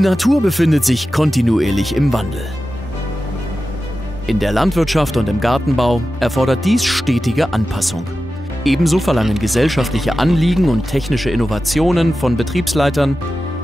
Natur befindet sich kontinuierlich im Wandel. In der Landwirtschaft und im Gartenbau erfordert dies stetige Anpassung. Ebenso verlangen gesellschaftliche Anliegen und technische Innovationen von Betriebsleitern,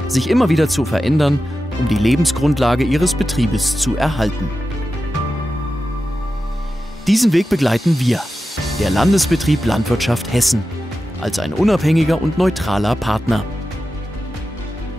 sich immer wieder zu verändern, um die Lebensgrundlage ihres Betriebes zu erhalten. Diesen Weg begleiten wir, der Landesbetrieb Landwirtschaft Hessen, als ein unabhängiger und neutraler Partner.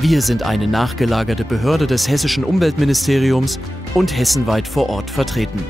Wir sind eine nachgelagerte Behörde des hessischen Umweltministeriums und hessenweit vor Ort vertreten.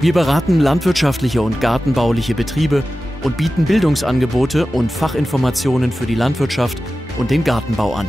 Wir beraten landwirtschaftliche und gartenbauliche Betriebe und bieten Bildungsangebote und Fachinformationen für die Landwirtschaft und den Gartenbau an.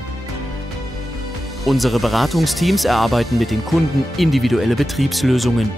Unsere Beratungsteams erarbeiten mit den Kunden individuelle Betriebslösungen.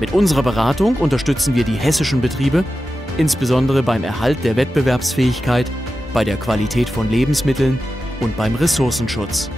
Mit unserer Beratung unterstützen wir die hessischen Betriebe, insbesondere beim Erhalt der Wettbewerbsfähigkeit, bei der Qualität von Lebensmitteln und beim Ressourcenschutz.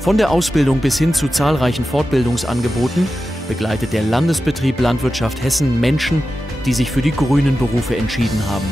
Von der Ausbildung bis hin zu zahlreichen Fortbildungsangeboten begleitet der Landesbetrieb Landwirtschaft Hessen Menschen, die sich für die grünen Berufe entschieden haben.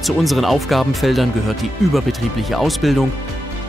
Zu unseren Aufgabenfeldern gehört die überbetriebliche Ausbildung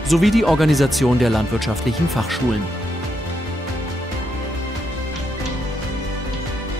sowie die Organisation der landwirtschaftlichen Fachschulen.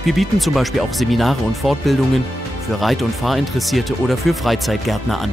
Wir bieten zum Beispiel auch Seminare und Fortbildungen für Reit- und Fahrinteressierte oder für Freizeitgärtner an.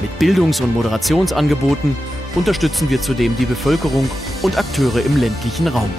Mit Bildungs- und Moderationsangeboten unterstützen wir zudem die Bevölkerung und Akteure im ländlichen Raum.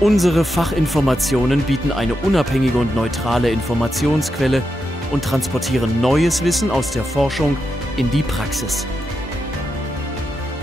Unsere Fachinformationen bieten eine unabhängige und neutrale Informationsquelle und transportieren neues Wissen aus der Forschung in die Praxis.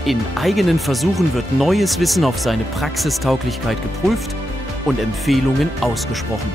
In eigenen Versuchen wird neues Wissen auf seine Praxistauglichkeit geprüft und Empfehlungen ausgesprochen.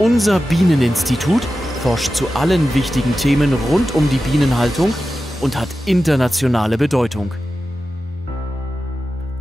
Unser Bieneninstitut forscht zu allen wichtigen Themen rund um die Bienenhaltung und hat internationale Bedeutung.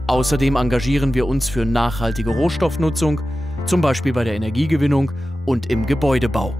Außerdem engagieren wir uns für nachhaltige Rohstoffnutzung, zum Beispiel bei der Energiegewinnung und im Gebäudebau.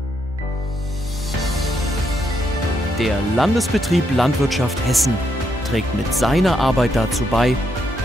Der Landesbetrieb Landwirtschaft Hessen trägt mit seiner Arbeit dazu bei,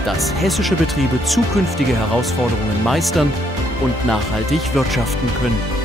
dass hessische Betriebe zukünftige Herausforderungen meistern und nachhaltig wirtschaften können.